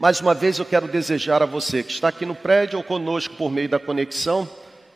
Mais uma vez eu quero desejar a você que está aqui no prédio ou conosco por meio da conexão,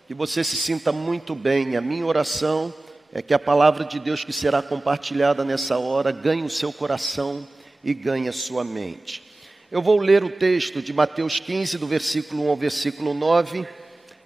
que você se sinta muito bem. A minha oração é que a palavra de Deus que será compartilhada nessa hora ganhe o seu coração e ganhe a sua mente. Eu vou ler o texto de Mateus 15, do versículo 1 ao versículo 9,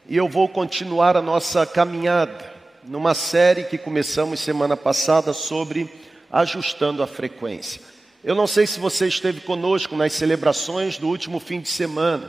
e eu vou continuar a nossa caminhada numa série que começamos semana passada sobre ajustando a frequência. Eu não sei se você esteve conosco nas celebrações do último fim de semana,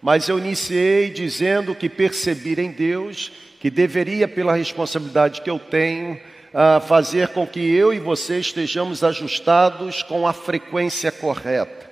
mas eu iniciei dizendo que percebi em Deus que deveria, pela responsabilidade que eu tenho, uh, fazer com que eu e você estejamos ajustados com a frequência correta.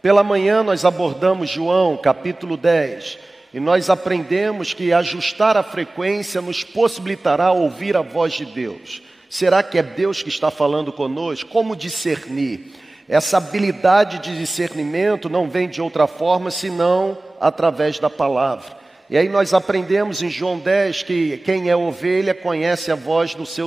Pela manhã nós abordamos João, capítulo 10, e nós aprendemos que ajustar a frequência nos possibilitará ouvir a voz de Deus. Será que é Deus que está falando conosco? Como discernir? Essa habilidade de discernimento não vem de outra forma senão através da palavra. E aí nós aprendemos em João 10 que quem é ovelha conhece a voz do seu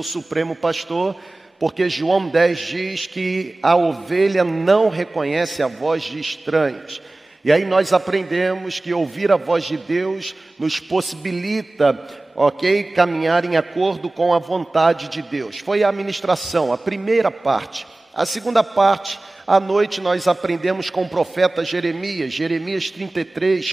supremo pastor, porque João 10 diz que a ovelha não reconhece a voz de estranhos. E aí nós aprendemos que ouvir a voz de Deus nos possibilita, ok, caminhar em acordo com a vontade de Deus. Foi a administração, a primeira parte. A segunda parte, à noite nós aprendemos com o profeta Jeremias, Jeremias 33,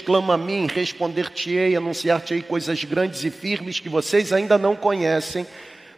clama a mim, responder-te-ei, anunciar-te-ei coisas grandes e firmes que vocês ainda não conhecem.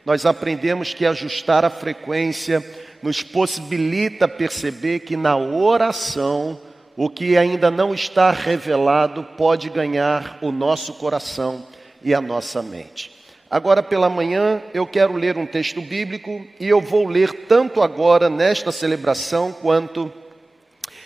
Nós aprendemos que ajustar a frequência nos possibilita perceber que na oração o que ainda não está revelado pode ganhar o nosso coração e a nossa mente. Agora pela manhã eu quero ler um texto bíblico e eu vou ler tanto agora nesta celebração quanto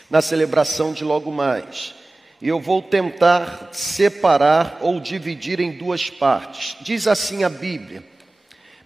na celebração de logo mais. E eu vou tentar separar ou dividir em duas partes. Diz assim a Bíblia,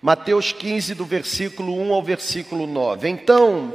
Mateus 15, do versículo 1 ao versículo 9. Então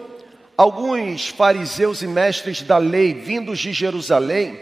alguns fariseus e mestres da lei, vindos de Jerusalém,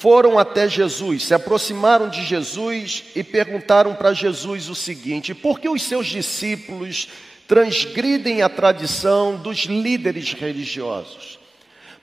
foram até Jesus, se aproximaram de Jesus e perguntaram para Jesus o seguinte: por que os seus discípulos transgridem a tradição dos líderes religiosos?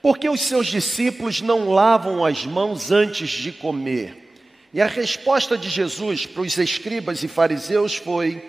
Por que os seus discípulos não lavam as mãos antes de comer? E a resposta de Jesus para os escribas e fariseus foi: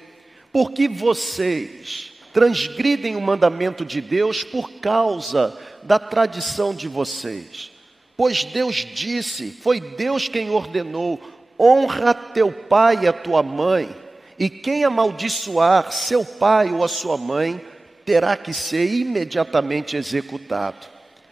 porque vocês transgridem o mandamento de Deus por causa da tradição de vocês. Pois Deus disse, foi Deus quem ordenou: honra teu pai e a tua mãe, e quem amaldiçoar seu pai ou a sua mãe, terá que ser imediatamente executado.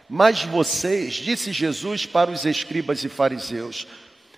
Mas vocês, disse Jesus para os escribas e fariseus,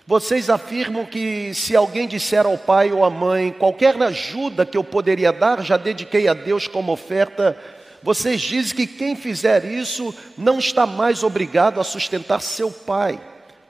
vocês afirmam que se alguém disser ao pai ou à mãe, qualquer ajuda que eu poderia dar, já dediquei a Deus como oferta, vocês dizem que quem fizer isso não está mais obrigado a sustentar seu pai.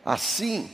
Assim,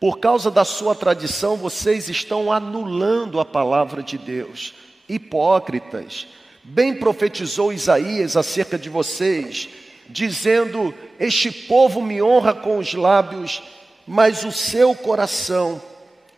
por causa da sua tradição, vocês estão anulando a palavra de Deus. Hipócritas, bem profetizou Isaías acerca de vocês, dizendo: Este povo me honra com os lábios, mas o seu coração,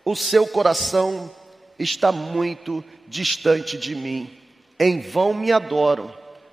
o seu coração está muito distante de mim. Em vão me adoram,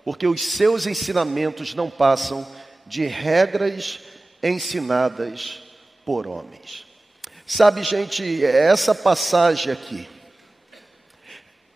porque os seus ensinamentos não passam de regras ensinadas por homens. Sabe, gente, essa passagem aqui,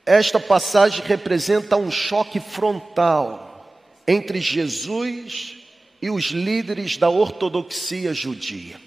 esta passagem representa um choque frontal entre Jesus e os líderes da ortodoxia judia.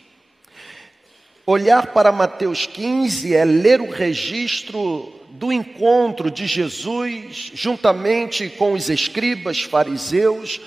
Olhar para Mateus 15 é ler o registro do encontro de Jesus juntamente com os escribas fariseus.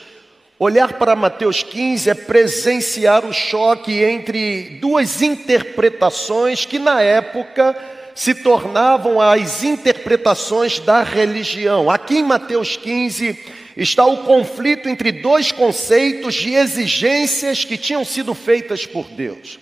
Olhar para Mateus 15 é presenciar o choque entre duas interpretações que na época se tornavam as interpretações da religião. Aqui em Mateus 15 está o conflito entre dois conceitos de exigências que tinham sido feitas por Deus.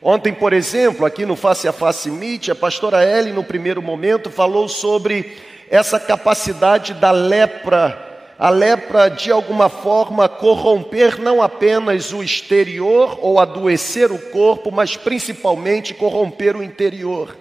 Ontem, por exemplo, aqui no Face a Face Meet, a pastora Ellen, no primeiro momento, falou sobre essa capacidade da lepra, a lepra de alguma forma corromper não apenas o exterior ou adoecer o corpo, mas principalmente corromper o interior.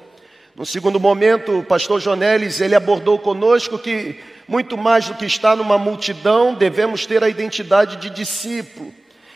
No segundo momento, o pastor Jonelis, ele abordou conosco que muito mais do que estar numa multidão, devemos ter a identidade de discípulo.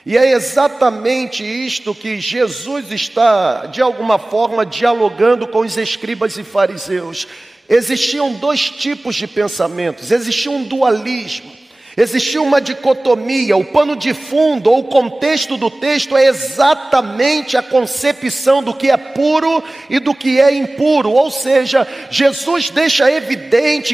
E é exatamente isto que Jesus está, de alguma forma, dialogando com os escribas e fariseus. Existiam dois tipos de pensamentos, existia um dualismo. Existia uma dicotomia, o pano de fundo ou o contexto do texto é exatamente a concepção do que é puro e do que é impuro, ou seja, Jesus deixa evidente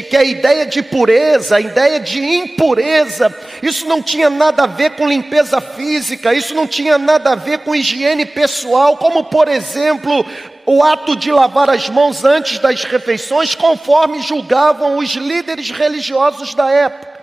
que a ideia de pureza, a ideia de impureza, isso não tinha nada a ver com limpeza física, isso não tinha nada a ver com higiene pessoal, como por exemplo, o ato de lavar as mãos antes das refeições, conforme julgavam os líderes religiosos da época.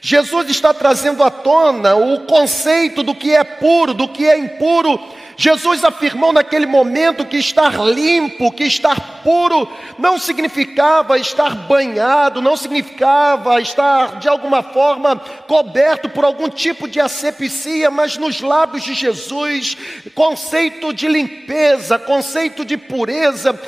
Jesus está trazendo à tona o conceito do que é puro, do que é impuro, Jesus afirmou naquele momento que estar limpo, que estar puro, não significava estar banhado, não significava estar de alguma forma coberto por algum tipo de asepsia, mas nos lábios de Jesus, conceito de limpeza, conceito de pureza,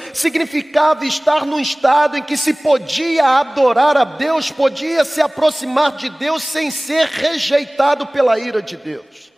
significava estar num estado em que se podia adorar a Deus, podia se aproximar de Deus sem ser rejeitado pela ira de Deus.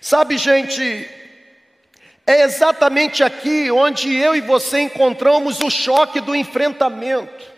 Sabe, gente, é exatamente aqui onde eu e você encontramos o choque do enfrentamento.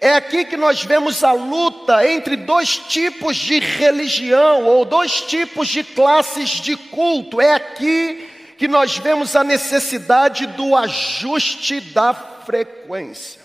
É aqui que nós vemos a luta entre dois tipos de religião ou dois tipos de classes de culto. É aqui que nós vemos a necessidade do ajuste da frequência.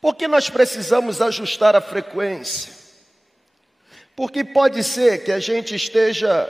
Por que nós precisamos ajustar a frequência? Porque pode ser que a gente esteja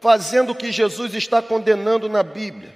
fazendo o que Jesus está condenando na Bíblia,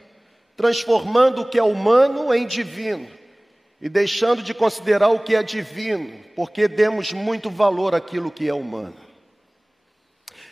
transformando o que é humano em divino e deixando de considerar o que é divino, porque demos muito valor àquilo que é humano.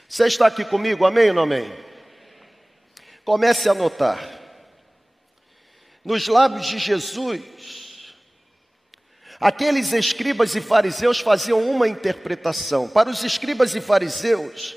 Você está aqui comigo, amém ou não amém? Comece a notar. Nos lábios de Jesus, aqueles escribas e fariseus faziam uma interpretação. Para os escribas e fariseus,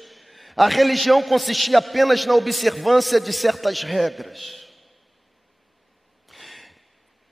a religião consistia apenas na observância de certas regras.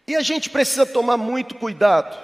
E a gente precisa tomar muito cuidado,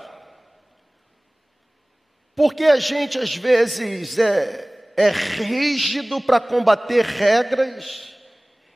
porque a gente às vezes é, é rígido para combater regras,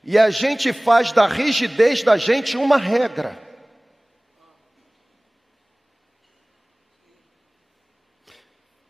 e a gente faz da rigidez da gente uma regra.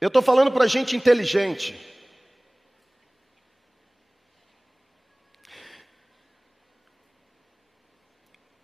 Eu estou falando para gente inteligente.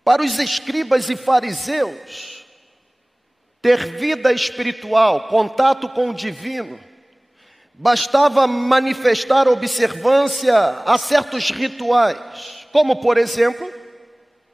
Para os escribas e fariseus, ter vida espiritual, contato com o divino, bastava manifestar observância a certos rituais, como por exemplo,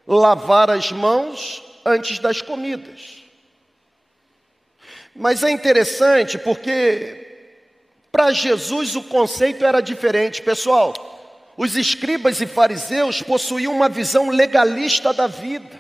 lavar as mãos antes das comidas. Mas é interessante porque para Jesus o conceito era diferente, pessoal. Os escribas e fariseus possuíam uma visão legalista da vida.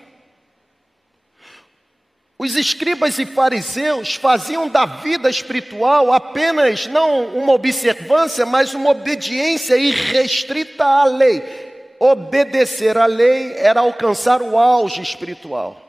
Os escribas e fariseus faziam da vida espiritual apenas não uma observância, mas uma obediência irrestrita à lei. Obedecer à lei era alcançar o auge espiritual.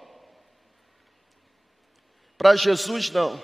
Para Jesus, não.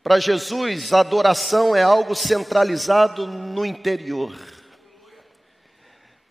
Para Jesus, a adoração é algo centralizado no interior.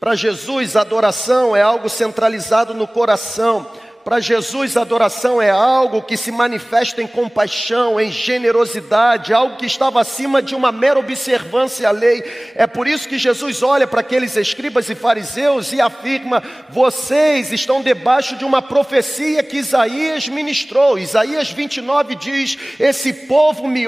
Para Jesus, adoração é algo centralizado no coração. Para Jesus, adoração é algo que se manifesta em compaixão, em generosidade, algo que estava acima de uma mera observância à lei. É por isso que Jesus olha para aqueles escribas e fariseus e afirma: vocês estão debaixo de uma profecia que Isaías ministrou. Isaías 29 diz: Esse povo me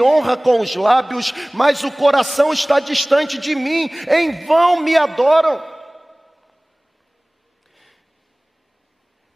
honra com os lábios, mas o coração está distante de mim, em vão me adoram.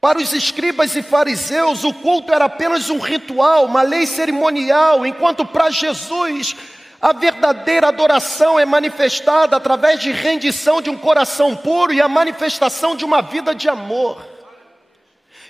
Para os escribas e fariseus, o culto era apenas um ritual, uma lei cerimonial, enquanto para Jesus, a verdadeira adoração é manifestada através de rendição de um coração puro e a manifestação de uma vida de amor.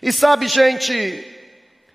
E sabe, gente,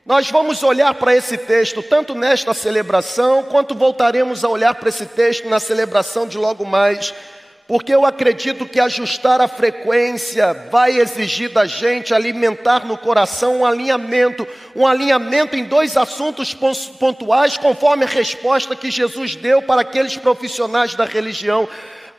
nós vamos olhar para esse texto tanto nesta celebração, quanto voltaremos a olhar para esse texto na celebração de logo mais porque eu acredito que ajustar a frequência vai exigir da gente alimentar no coração um alinhamento, um alinhamento em dois assuntos pontuais, conforme a resposta que Jesus deu para aqueles profissionais da religião.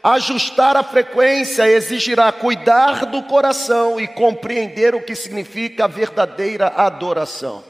Ajustar a frequência exigirá cuidar do coração e compreender o que significa a verdadeira adoração.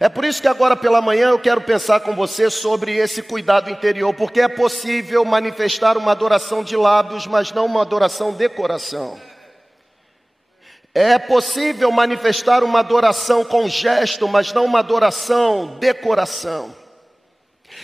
É por isso que agora pela manhã eu quero pensar com você sobre esse cuidado interior, porque é possível manifestar uma adoração de lábios, mas não uma adoração de coração. É possível manifestar uma adoração com gesto, mas não uma adoração de coração.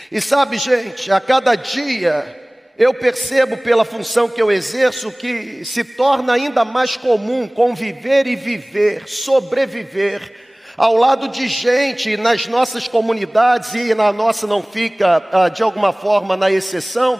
E sabe, gente, a cada dia eu percebo pela função que eu exerço que se torna ainda mais comum conviver e viver, sobreviver ao lado de gente nas nossas comunidades, e na nossa não fica ah, de alguma forma na exceção,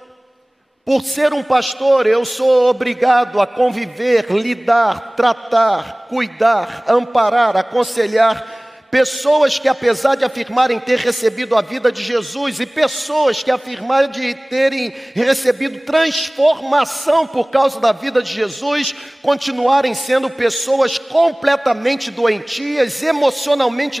por ser um pastor, eu sou obrigado a conviver, lidar, tratar, cuidar, amparar, aconselhar Pessoas que, apesar de afirmarem ter recebido a vida de Jesus, e pessoas que afirmaram de terem recebido transformação por causa da vida de Jesus, continuarem sendo pessoas completamente doentias, emocionalmente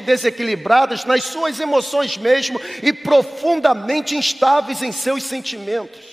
desequilibradas nas suas emoções mesmo e profundamente instáveis em seus sentimentos.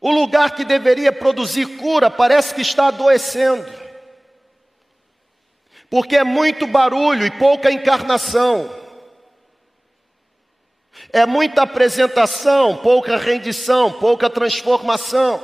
O lugar que deveria produzir cura parece que está adoecendo porque é muito barulho e pouca encarnação. É muita apresentação, pouca rendição, pouca transformação.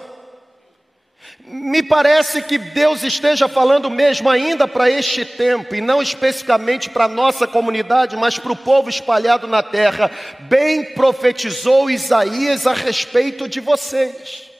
Me parece que Deus esteja falando mesmo ainda para este tempo, e não especificamente para a nossa comunidade, mas para o povo espalhado na terra. Bem profetizou Isaías a respeito de vocês.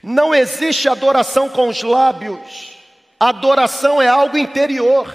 Não existe adoração com os lábios, Adoração é algo interior.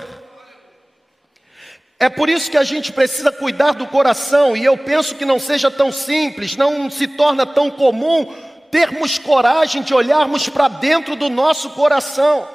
É por isso que a gente precisa cuidar do coração, e eu penso que não seja tão simples, não se torna tão comum termos coragem de olharmos para dentro do nosso coração.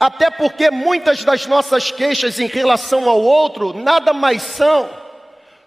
Até porque muitas das nossas queixas em relação ao outro nada mais são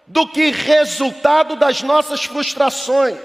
do que resultado das nossas frustrações.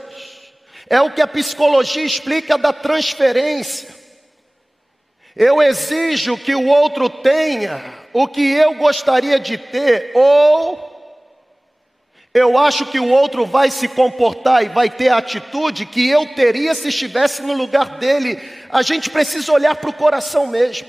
É o que a psicologia explica da transferência. Eu exijo que o outro tenha o que eu gostaria de ter, ou eu acho que o outro vai se comportar e vai ter a atitude que eu teria se estivesse no lugar dele. A gente precisa olhar para o coração mesmo.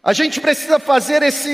A gente precisa fazer esse,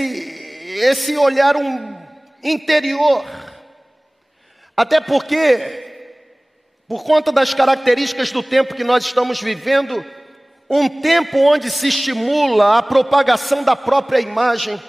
esse olhar um interior. Até porque por conta das características do tempo que nós estamos vivendo, um tempo onde se estimula a propagação da própria imagem,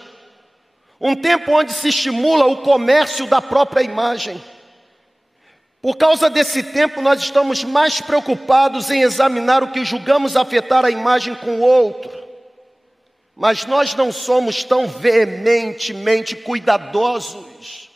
um tempo onde se estimula o comércio da própria imagem. Por causa desse tempo, nós estamos mais preocupados em examinar o que julgamos afetar a imagem com o outro, mas nós não somos tão veementemente cuidadosos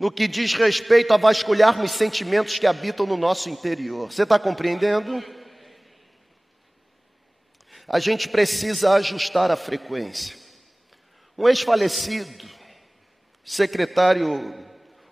no que diz respeito a vasculharmos sentimentos que habitam no nosso interior. Você está compreendendo? A gente precisa ajustar a frequência. Um ex-falecido, secretário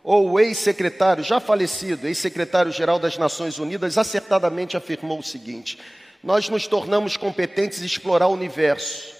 ou ex-secretário já falecido, ex-secretário-geral das Nações Unidas, acertadamente afirmou o seguinte: Nós nos tornamos competentes em explorar o universo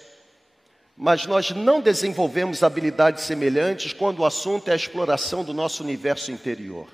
mas nós não desenvolvemos habilidades semelhantes quando o assunto é a exploração do nosso universo interior.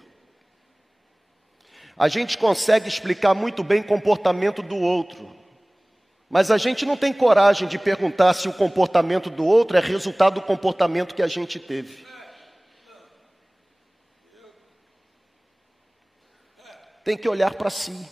A gente consegue explicar muito bem o comportamento do outro, mas a gente não tem coragem de perguntar se o comportamento do outro é resultado do comportamento que a gente teve. Tem que olhar para si.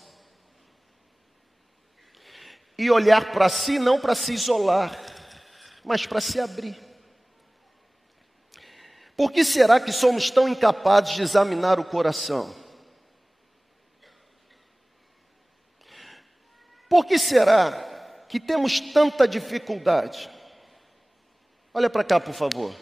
E olhar para si não para se isolar mas para se abrir. Por que será que somos tão incapazes de examinar o coração? Por que será que temos tanta dificuldade? Olha para cá, por favor.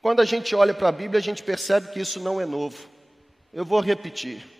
Quando a gente olha para a Bíblia, a gente percebe que isso não é novo. Eu vou repetir.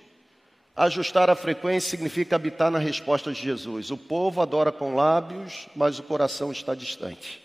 Ajustar a frequência significa habitar na resposta de Jesus. O povo adora com lábios, mas o coração está distante.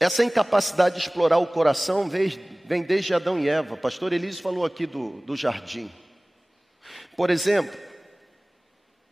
Essa incapacidade de explorar o coração vem desde Adão e Eva. Pastor Elísio falou aqui do, do jardim. Por exemplo,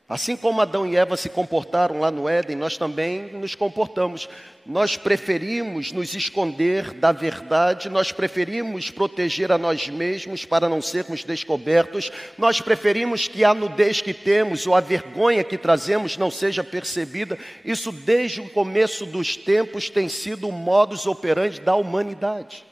Assim como Adão e Eva se comportaram lá no Éden, nós também nos comportamos. Nós preferimos nos esconder da verdade, nós preferimos proteger a nós mesmos para não sermos descobertos, nós preferimos que a nudez que temos ou a vergonha que trazemos não seja percebida. Isso desde o começo dos tempos tem sido o modus operandi da humanidade.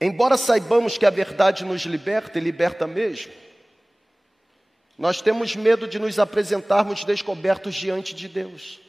Embora saibamos que a verdade nos liberta e liberta mesmo, nós temos medo de nos apresentarmos descobertos diante de Deus.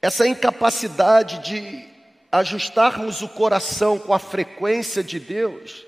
Essa incapacidade de ajustarmos o coração com a frequência de Deus,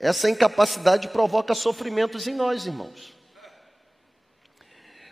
essa incapacidade provoca sofrimentos em nós, irmãos.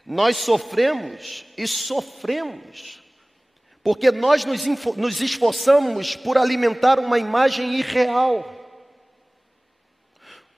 Nós sofremos e sofremos porque nós nos, nos esforçamos por alimentar uma imagem irreal,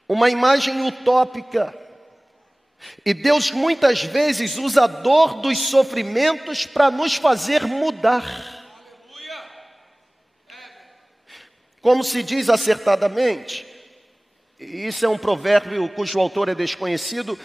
uma imagem utópica. E Deus muitas vezes usa a dor dos sofrimentos para nos fazer mudar. Como se diz acertadamente, isso é um provérbio cujo autor é desconhecido,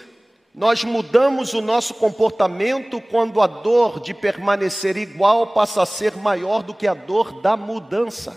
nós mudamos o nosso comportamento quando a dor de permanecer igual passa a ser maior do que a dor da mudança.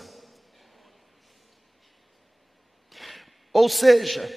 Ou seja,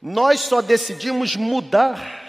nós só decidimos mudar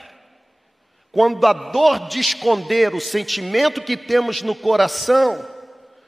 quando a dor de esconder o sentimento que temos no coração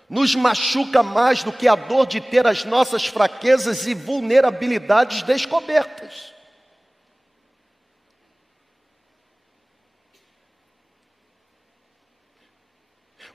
nos machuca mais do que a dor de ter as nossas fraquezas e vulnerabilidades descobertas.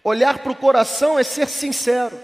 Olhar para o coração é ser sincero.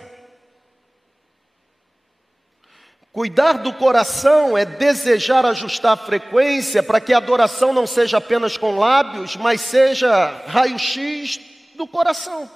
Cuidar do coração é desejar ajustar a frequência para que a adoração não seja apenas com lábios, mas seja raio-x do coração.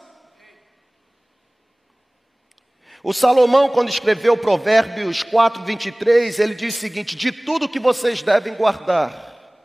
O Salomão, quando escreveu Provérbios 4, 23, ele diz o seguinte: De tudo que vocês devem guardar,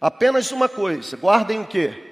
apenas uma coisa, guardem o quê?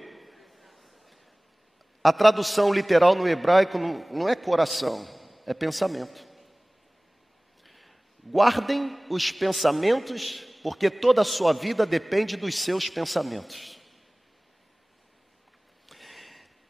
A tradução literal no hebraico não é coração, é pensamento. Guardem os pensamentos, porque toda a sua vida depende dos seus pensamentos.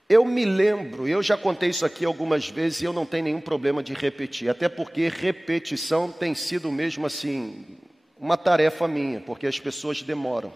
Eu me lembro, eu já contei isso aqui algumas vezes e eu não tenho nenhum problema de repetir, até porque repetição tem sido mesmo assim uma tarefa minha, porque as pessoas demoram.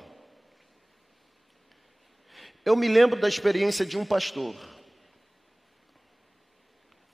Eu me lembro da experiência de um pastor.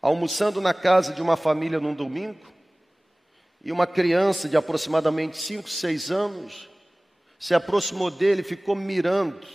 Almoçando na casa de uma família num domingo, e uma criança de aproximadamente 5, 6 anos se aproximou dele e ficou mirando.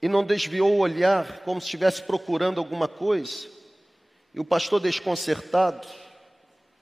E não desviou o olhar, como se estivesse procurando alguma coisa. E o pastor desconcertado,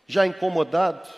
já incomodado,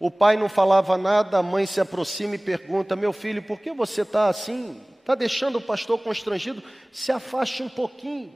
o pai não falava nada, a mãe se aproxima e pergunta: Meu filho, por que você está assim? Está deixando o pastor constrangido? Se afaste um pouquinho.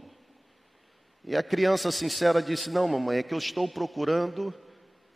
E a criança sincera disse: Não, mamãe, é que eu estou procurando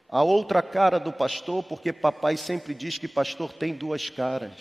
a outra cara do pastor, porque papai sempre diz que pastor tem duas caras.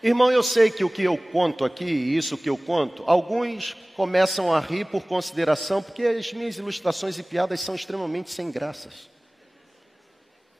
Irmão, eu sei que o que eu conto aqui, isso que eu conto, alguns começam a rir por consideração, porque as minhas ilustrações e piadas são extremamente sem graças.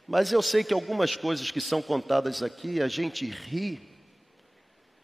Mas eu sei que algumas coisas que são contadas aqui, a gente ri,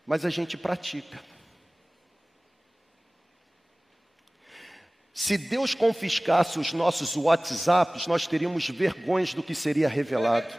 mas a gente pratica. Se Deus confiscasse os nossos WhatsApps, nós teríamos vergonhas do que seria revelado.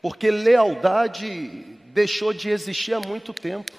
Porque lealdade deixou de existir há muito tempo.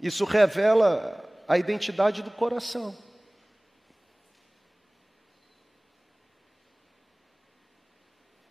Isso revela a identidade do coração.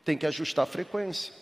Tem que ajustar a frequência.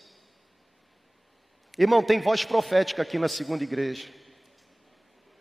Irmão, tem voz profética aqui na segunda igreja.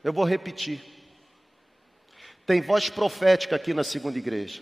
Eu vou repetir. Tem voz profética aqui na segunda igreja.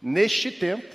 Neste tempo,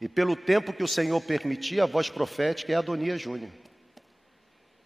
e pelo tempo que o Senhor permitia, a voz profética é Adonia Júnior.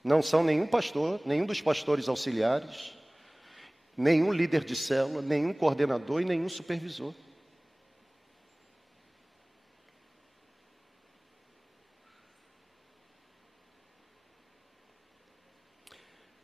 Não são nenhum pastor, nenhum dos pastores auxiliares, nenhum líder de célula, nenhum coordenador e nenhum supervisor.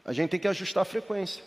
A gente tem que ajustar a frequência.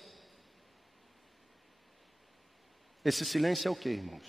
Esse silêncio é o que, irmãos?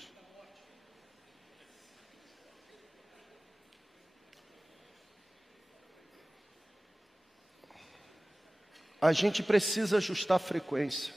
A gente precisa ajustar a frequência.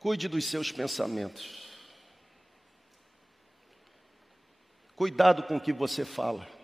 Cuide dos seus pensamentos. Cuidado com o que você fala.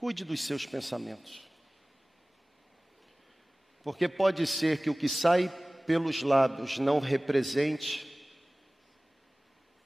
Cuide dos seus pensamentos. Porque pode ser que o que sai pelos lábios não represente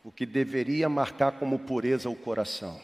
o que deveria marcar como pureza o coração.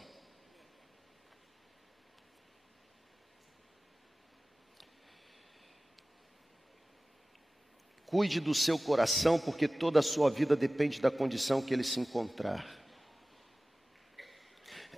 Cuide do seu coração, porque toda a sua vida depende da condição que ele se encontrar.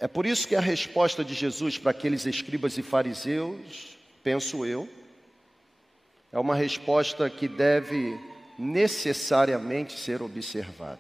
É por isso que a resposta de Jesus para aqueles escribas e fariseus, penso eu, é uma resposta que deve necessariamente ser observada.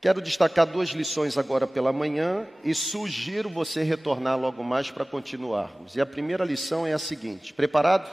Quero destacar duas lições agora pela manhã e sugiro você retornar logo mais para continuarmos. E a primeira lição é a seguinte: preparado?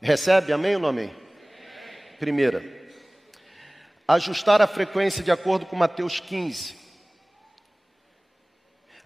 Recebe? Amém ou não amém? Primeira, ajustar a frequência de acordo com Mateus 15.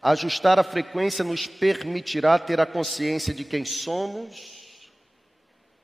Ajustar a frequência nos permitirá ter a consciência de quem somos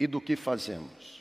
e do que fazemos.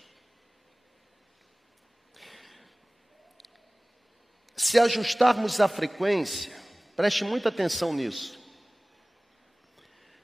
Se ajustarmos a frequência, preste muita atenção nisso.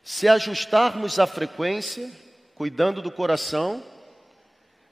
Se ajustarmos a frequência, cuidando do coração,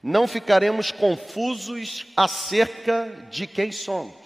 não ficaremos confusos acerca de quem somos.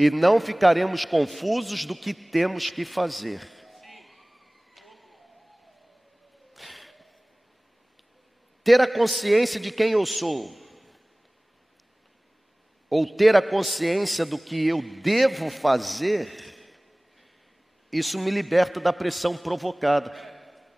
E não ficaremos confusos do que temos que fazer. Ter a consciência de quem eu sou, ou ter a consciência do que eu devo fazer, isso me liberta da pressão provocada,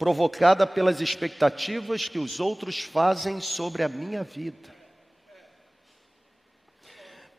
provocada pelas expectativas que os outros fazem sobre a minha vida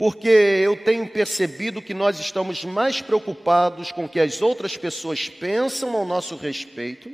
porque eu tenho percebido que nós estamos mais preocupados com o que as outras pessoas pensam ao nosso respeito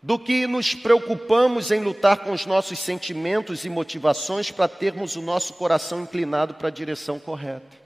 do que nos preocupamos em lutar com os nossos sentimentos e motivações para termos o nosso coração inclinado para a direção correta.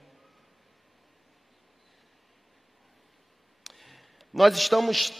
Nós estamos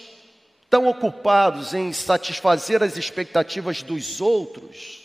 tão ocupados em satisfazer as expectativas dos outros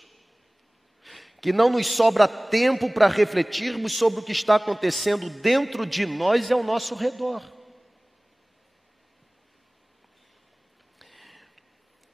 que não nos sobra tempo para refletirmos sobre o que está acontecendo dentro de nós e ao nosso redor.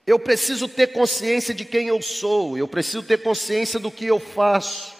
Eu preciso ter consciência de quem eu sou, eu preciso ter consciência do que eu faço.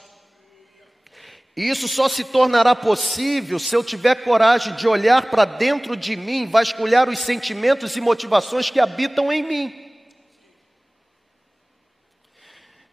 E isso só se tornará possível se eu tiver coragem de olhar para dentro de mim, vasculhar os sentimentos e motivações que habitam em mim.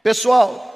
Pessoal,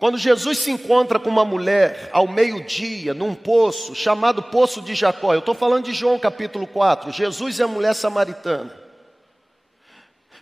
quando Jesus se encontra com uma mulher ao meio-dia, num poço, chamado Poço de Jacó, eu estou falando de João capítulo 4, Jesus e a mulher samaritana.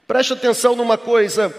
Preste atenção numa coisa: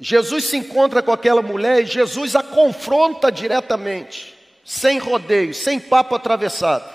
Jesus se encontra com aquela mulher e Jesus a confronta diretamente, sem rodeio, sem papo atravessado.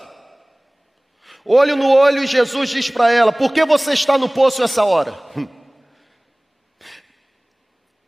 Olho no olho, e Jesus diz para ela: Por que você está no poço essa hora?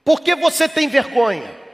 Por que você tem vergonha?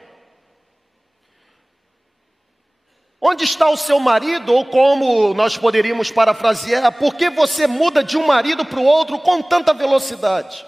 Onde está o seu marido? Ou como nós poderíamos parafrasear, por que você muda de um marido para o outro com tanta velocidade?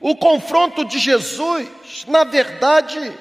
O confronto de Jesus, na verdade,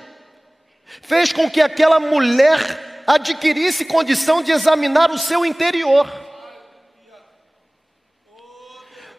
fez com que aquela mulher adquirisse condição de examinar o seu interior.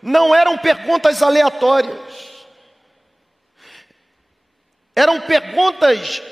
Não eram perguntas aleatórias, eram perguntas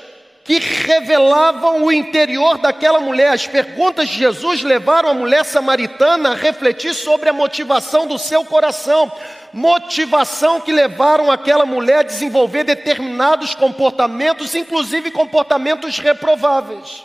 que revelavam o interior daquela mulher. As perguntas de Jesus levaram a mulher samaritana a refletir sobre a motivação do seu coração. Motivação que levaram aquela mulher a desenvolver determinados comportamentos, inclusive comportamentos reprováveis.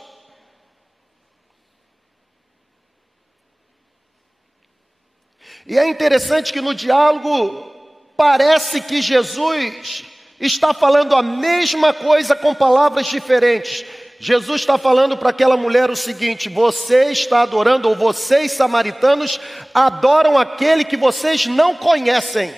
E é interessante que no diálogo parece que Jesus está falando a mesma coisa com palavras diferentes. Jesus está falando para aquela mulher o seguinte: você está adorando, ou vocês samaritanos adoram aquele que vocês não conhecem.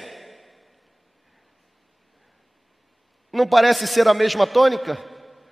Não parece ser a mesma tônica?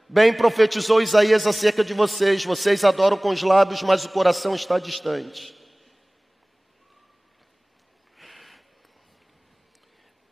Bem profetizou Isaías acerca de vocês: vocês adoram com os lábios, mas o coração está distante.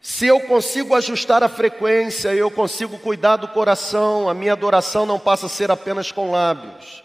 Se eu consigo ajustar a frequência, eu consigo cuidar do coração, a minha adoração não passa a ser apenas com lábios.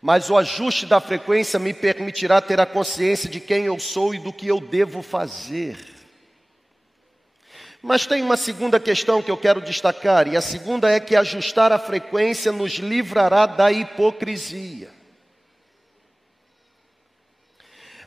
Mas o ajuste da frequência me permitirá ter a consciência de quem eu sou e do que eu devo fazer. Mas tem uma segunda questão que eu quero destacar, e a segunda é que ajustar a frequência nos livrará da hipocrisia.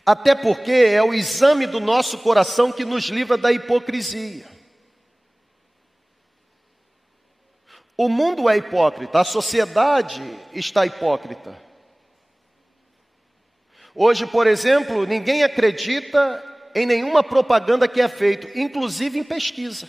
Até porque é o exame do nosso coração que nos livra da hipocrisia. O mundo é hipócrita, a sociedade está hipócrita. Hoje, por exemplo, ninguém acredita em nenhuma propaganda que é feita, inclusive em pesquisa.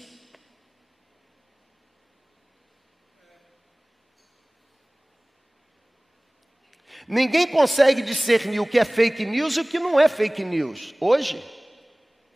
Ninguém consegue discernir o que é fake news e o que não é fake news. Hoje,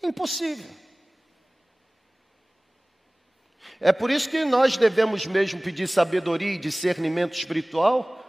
impossível. É por isso que nós devemos mesmo pedir sabedoria e discernimento espiritual,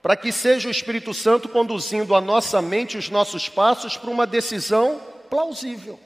para que seja o Espírito Santo conduzindo a nossa mente e os nossos passos para uma decisão plausível.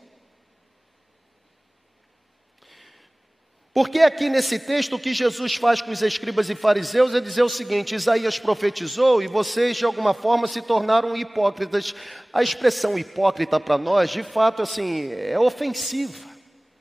Porque aqui nesse texto o que Jesus faz com os escribas e fariseus é dizer o seguinte: Isaías profetizou e vocês de alguma forma se tornaram hipócritas. A expressão hipócrita para nós, de fato, assim, é ofensiva,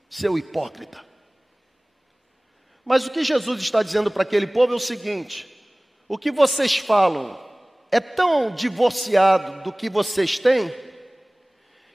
ser hipócrita. Mas o que Jesus está dizendo para aquele povo é o seguinte: o que vocês falam é tão divorciado do que vocês têm,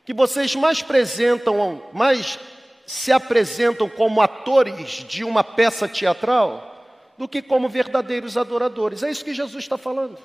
que vocês mais apresentam, mais se apresentam como atores de uma peça teatral do que como verdadeiros adoradores. É isso que Jesus está falando.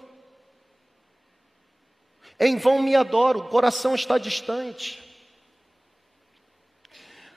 Em vão me adoro, o coração está distante.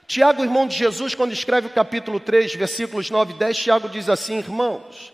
Tiago, irmão de Jesus, quando escreve o capítulo 3, versículos 9 e 10, Tiago diz assim: Irmãos,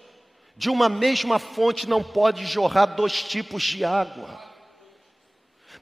de uma mesma fonte não pode jorrar dois tipos de água.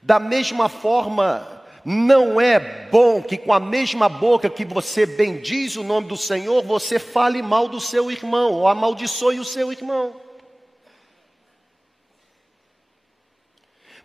Da mesma forma, não é bom que com a mesma boca que você bendiz o nome do Senhor, você fale mal do seu irmão ou amaldiçoe o seu irmão.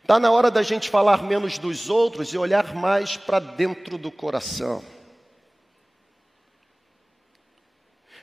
Está na hora da gente falar menos dos outros e olhar mais para dentro do coração.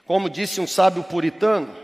Como disse um sábio puritano,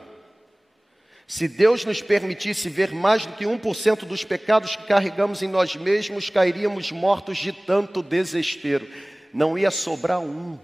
se Deus nos permitisse ver mais do que 1% dos pecados que carregamos em nós mesmos, cairíamos mortos de tanto desespero. Não ia sobrar um.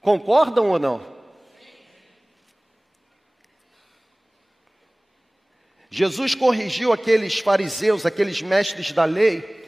Concordam ou não? Jesus corrigiu aqueles fariseus, aqueles mestres da lei,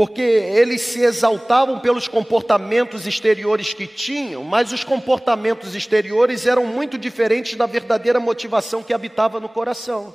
porque eles se exaltavam pelos comportamentos exteriores que tinham, mas os comportamentos exteriores eram muito diferentes da verdadeira motivação que habitava no coração.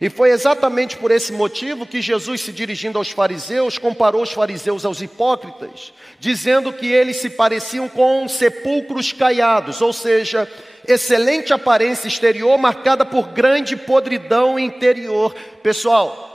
E foi exatamente por esse motivo que Jesus, se dirigindo aos fariseus, comparou os fariseus aos hipócritas, dizendo que eles se pareciam com sepulcros caiados, ou seja, excelente aparência exterior marcada por grande podridão interior. Pessoal,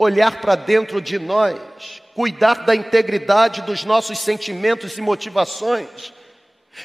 olhar para dentro de nós, cuidar da integridade dos nossos sentimentos e motivações,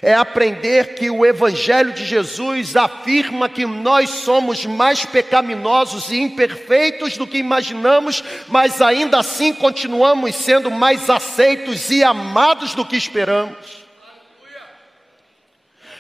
é aprender que o Evangelho de Jesus afirma que nós somos mais pecaminosos e imperfeitos do que imaginamos, mas ainda assim continuamos sendo mais aceitos e amados do que esperamos.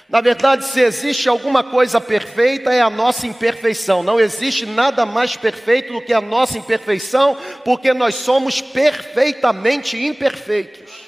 Na verdade, se existe alguma coisa perfeita, é a nossa imperfeição. Não existe nada mais perfeito do que a nossa imperfeição, porque nós somos perfeitamente imperfeitos.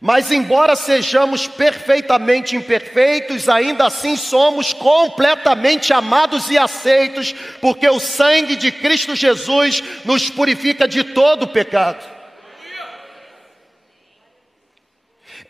Mas, embora sejamos perfeitamente imperfeitos, ainda assim somos completamente amados e aceitos, porque o sangue de Cristo Jesus nos purifica de todo pecado.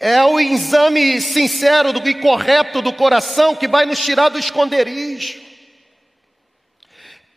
É o exame sincero e correto do coração que vai nos tirar do esconderijo.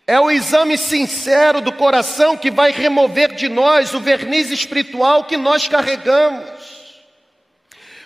É o exame sincero do coração que vai remover de nós o verniz espiritual que nós carregamos.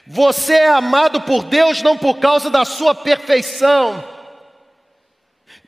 Você é amado por Deus não por causa da sua perfeição.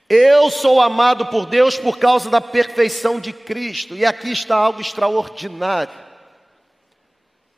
Eu sou amado por Deus por causa da perfeição de Cristo. E aqui está algo extraordinário.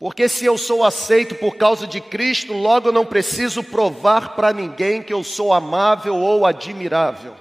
Porque se eu sou aceito por causa de Cristo, logo eu não preciso provar para ninguém que eu sou amável ou admirável.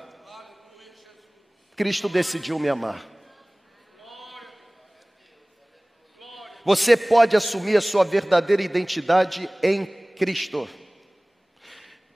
Cristo decidiu me amar. Você pode assumir a sua verdadeira identidade em Cristo.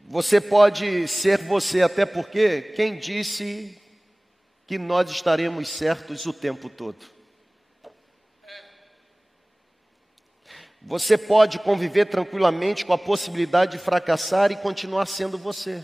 Você pode ser você, até porque quem disse que nós estaremos certos o tempo todo? Você pode conviver tranquilamente com a possibilidade de fracassar e continuar sendo você.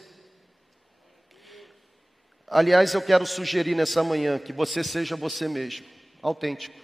Aliás, eu quero sugerir nessa manhã que você seja você mesmo, autêntico.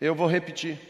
Eu vou repetir.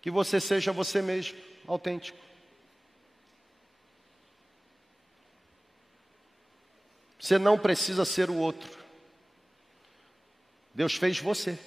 Que você seja você mesmo, autêntico. Você não precisa ser o outro. Deus fez você.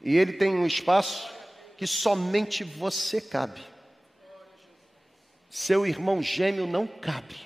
E Ele tem um espaço que somente você cabe. Seu irmão gêmeo não cabe.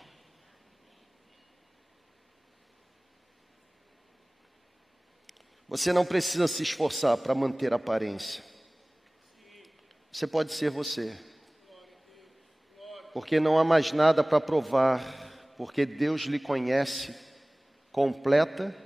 Você não precisa se esforçar para manter a aparência. Você pode ser você. Porque não há mais nada para provar, porque Deus lhe conhece completa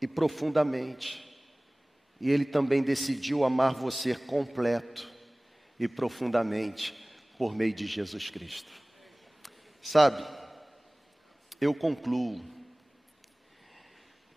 e profundamente. E Ele também decidiu amar você completo e profundamente por meio de Jesus Cristo. Sabe, eu concluo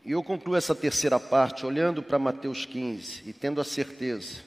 e eu concluo essa terceira parte olhando para Mateus 15 e tendo a certeza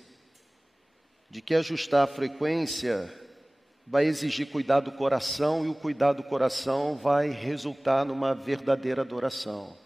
de que ajustar a frequência vai exigir cuidar do coração e o cuidar do coração vai resultar numa verdadeira adoração.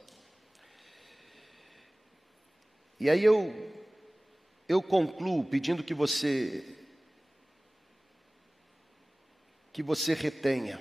E aí eu eu concluo pedindo que você que você retenha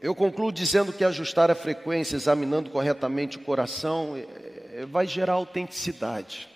eu concluo dizendo que ajustar a frequência, examinando corretamente o coração, é, é, vai gerar autenticidade.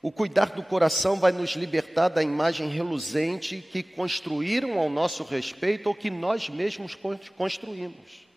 O cuidar do coração vai nos libertar da imagem reluzente que construíram ao nosso respeito ou que nós mesmos construímos.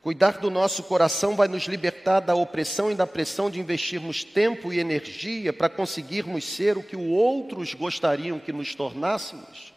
Cuidar do nosso coração vai nos libertar da opressão e da pressão de investirmos tempo e energia para conseguirmos ser o que os outros gostariam que nos tornássemos,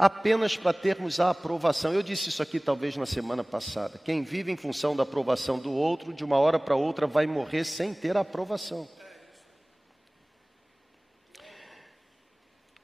apenas para termos a aprovação. Eu disse isso aqui talvez na semana passada. Quem vive em função da aprovação do outro, de uma hora para outra vai morrer sem ter a aprovação.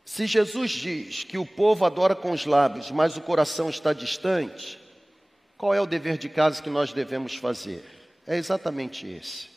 Se Jesus diz que o povo adora com os lábios, mas o coração está distante, qual é o dever de casa que nós devemos fazer? É exatamente esse.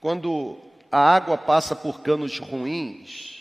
Quando a água passa por canos ruins,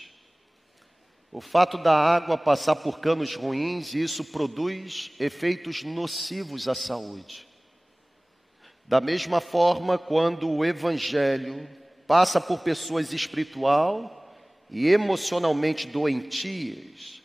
o fato da água passar por canos ruins, isso produz efeitos nocivos à saúde. Da mesma forma, quando o evangelho passa por pessoas espiritual e emocionalmente doentias,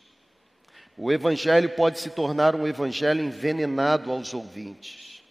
o evangelho pode se tornar um evangelho envenenado aos ouvintes.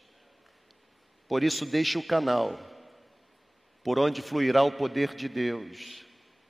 Por isso, deixe o canal por onde fluirá o poder de Deus,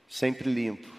sempre limpo,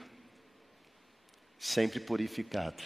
sempre purificado,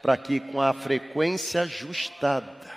para que com a frequência ajustada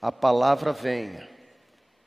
a palavra venha,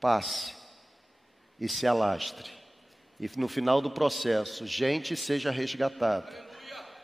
passe e se alastre. E no final do processo, gente seja resgatada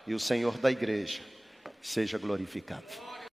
e o Senhor da igreja seja glorificado.